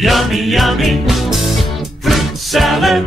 Yummy, yummy. Fruit salad.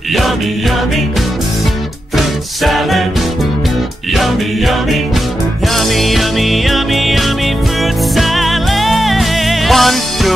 Yummy, yummy.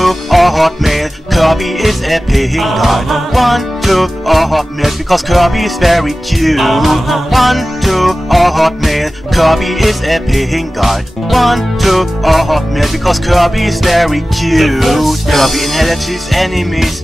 Two, a hot meal. Kirby is a pink guy. One, two, a hot meal because Kirby is very cute. Uh-huh. One, two, a hot meal. Kirby is a pink guy. One, two, a hot meal because Kirby is very cute. Kirby inherits his enemies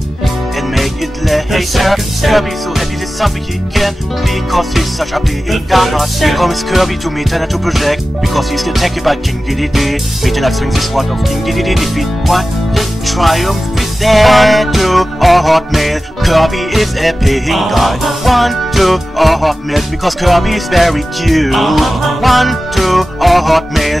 and make it later. Kirby so something he can because he's such a big guy. Here comes Kirby to meet and to project because he's attacked by King Dedede. And swings his sword of King Dedede defeat. What the triumph is that? One, two, a hot meal. Kirby is a pink uh-huh. guy. One, two, a hot meal because Kirby is very cute. Uh-huh. One, two, a hot meal.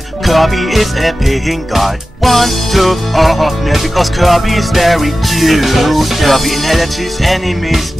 Kirby is a pink guy. One, two, a hot meal because Kirby is very cute. Kirby inherits his enemies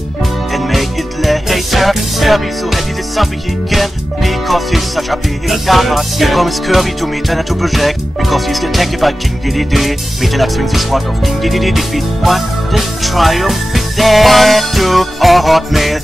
and make it later. Kirby so happy this something he can because he's such a big guy. Here comes Kirby to meet and to project because he's attacked by King Dedede. Meet and swings his sword of King Dedede defeat. What the triumph is that? One, two, a hot meal.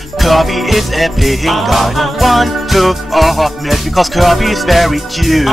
Kirby is a pink guy. One, two, a hot meal because Kirby is very cute.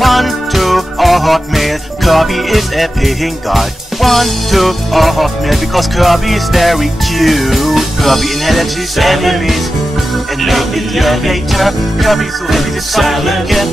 One, two, a hot meal. Kirby is a pink guy. One, two, a hot meal because Kirby is very cute. Kirby inherits his enemies and make it later. Kirby so happy something he can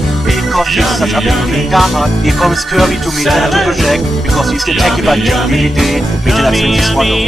because he's such a big guy. Here comes Kirby to meet to project because he's attacked by King Dedede. Meet and swings his sword of.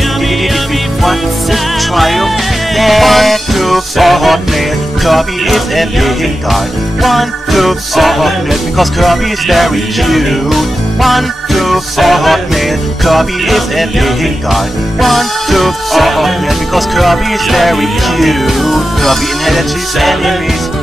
One, the triumph one, two, a hot meal. Kirby is a big guy. One, two, a hot meal because Kirby is very cute. One, two, a hot meal. Kirby is a big guy. One, two, a hot meal because Kirby is very cute. Kirby inherits his enemies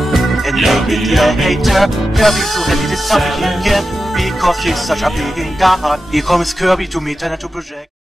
and make it later. Kirby so happy this something he can because he's such a big guy. Here comes Kirby to meet to project.